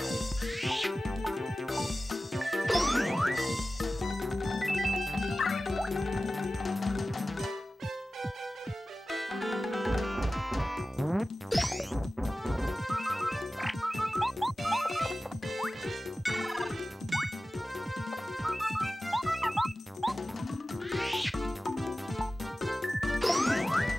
Bye.